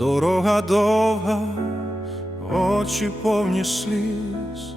Дорога довга, очі повні сліз,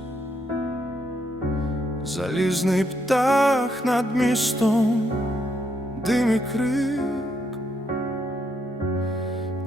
залізний птах над містом, дим і крик,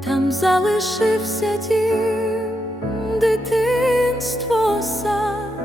Там залишився дім, дитинство сад,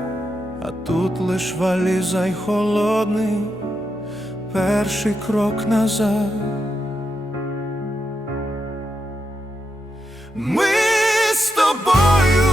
а тут лиш валіза й холодний перший крок назад. Ми з тобою,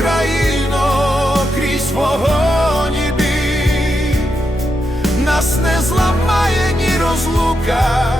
країно, крізь вогонь і бій, нас не зламає ні розлука,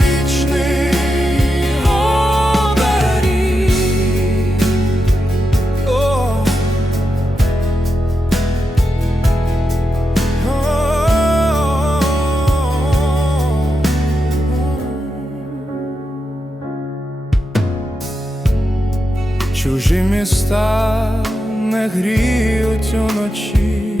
Чужі міста не гріють уночі,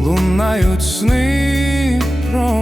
лунають сни про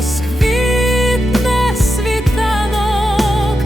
розквітне світанок,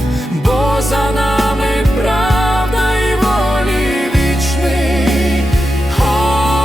Бо за нами правда і волі вічний оберіг.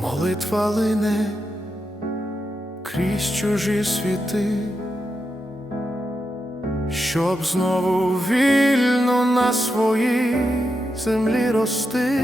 Молитва лине крізь чужі світи, щоб знову вільно на своїй землі рости.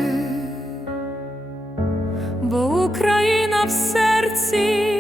Бо Україна в серці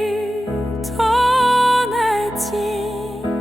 то не тінь,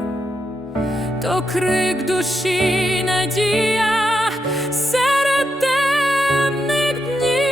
то крик душі надія серед темних днів.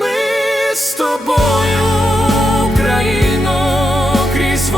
Ми з тобою, крізь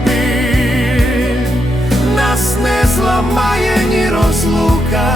біль. Нас не зламає ні розлука,